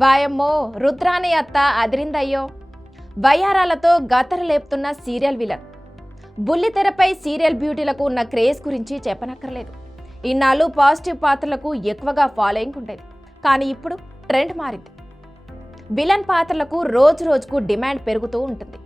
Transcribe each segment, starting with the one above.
వాయమ్మో రుద్రాని అత్త అదిరిందయ్యో. వయ్యారాలతో గతర లేపుతున్న సీరియల్ విలన్. బుల్లితెరపై సీరియల్ బ్యూటీలకు ఉన్న క్రేజ్ గురించి చెప్పనక్కర్లేదు. ఇన్నాళ్ళు పాజిటివ్ పాత్రలకు ఎక్కువగా ఫాలోయింగ్ ఉండేది. కానీ ఇప్పుడు ట్రెండ్ మారింది. విలన్ పాత్రలకు రోజు రోజుకు డిమాండ్ పెరుగుతూ ఉంటుంది.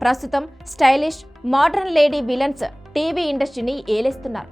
ప్రస్తుతం stylish modern lady villains TV ఇండస్ట్రీని ఏలేస్తున్నారు.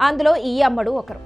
అందులో ఈ అమ్మడు ఒకరు.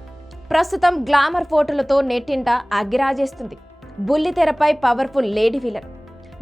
ప్రస్తుతం గ్లామర్ ఫోటోలతో నెట్టింట అగ్గిరాజేస్తుంది. బుల్లితెరపై పవర్ఫుల్ లేడీ విలన్.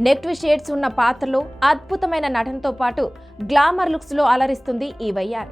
నెక్ట్ షేడ్స్ ఉన్న పాత్రలో అద్భుతమైన నటనతో పాటు గ్లామర్ లుక్స్లో అలరిస్తుంది ఈ వయ్యారి.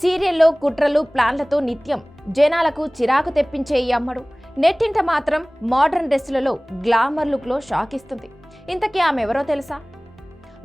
సీరియల్లో కుట్రలు ప్లాన్లతో నిత్యం జనాలకు చిరాకు తెప్పించే ఈ అమ్మడు. నెట్టింట మాత్రం మోడర్న్ డ్రెస్సులలో గ్లామర్ లుక్లో షాక్ ఇస్తుంది ఇంతకీ ఆమె ఎవరో తెలుసా?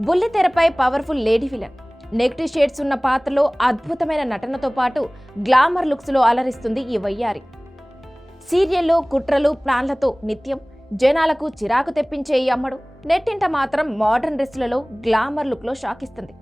బుల్లితెరపై powerful lady villain. Negative shades ఉన్న పాత్రలో అద్భుతమైన నటనతో పాటు గ్లామర్ లుక్స్లో అలరిస్తుంది ఈ వయ్యారి. సీరియల్లో కుట్రలు ప్లాన్లతో నిత్యం జనాలకు చిరాకు తెప్పించే ఈ అమ్మడు నెట్టింట మాత్రం మోడర్న్ డ్రెస్సులలో గ్లామర్ లుక్లో షాక్ ఇస్తుంది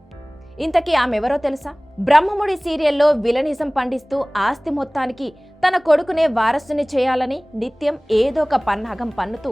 ఇంతకీ ఆమె ఎవరో తెలుసా? బ్రహ్మముడి సీరియల్లో విలనిజం పండిస్తూ ఆస్తి మొత్తానికి తన కొడుకునే వారసుని చేయాలని నిత్యం ఏదో ఒక పన్నాగం పన్నుతూ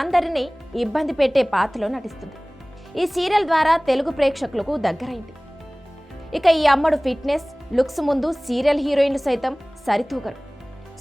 అందరినీ ఇబ్బంది పెట్టే పాత్రలో నటిస్తుంది. ఈ సీరియల్ ద్వారా తెలుగు ప్రేక్షకులకు దగ్గరైంది. ఇక ఈ అమ్మడు ఫిట్నెస్ లుక్స్ ముందు సీరియల్ హీరోయిన్లు సైతం సరితూగరు.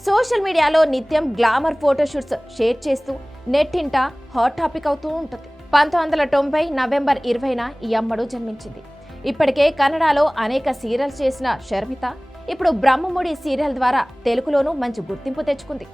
సోషల్ మీడియాలో నిత్యం గ్లామర్ ఫోటోషూట్స్ షేర్ చేస్తూ నెట్టింట హాట్ టాపిక్ అవుతూ ఉంటుంది. పంతొమ్మిది వందల తొంభై నవంబర్ ఇరవైన ఈ అమ్మడు జన్మించింది. ఇప్పటికే కన్నడలో అనేక సీరియల్స్ చేసిన షర్మిత ఇప్పుడు బ్రహ్మముడి సీరియల్ ద్వారా తెలుగులోనూ మంచి గుర్తింపు తెచ్చుకుంది.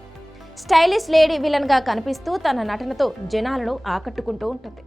స్టైలిష్ లేడీ విలన్గా కనిపిస్తూ తన నటనతో జనాలను ఆకట్టుకుంటూ ఉంటుంది.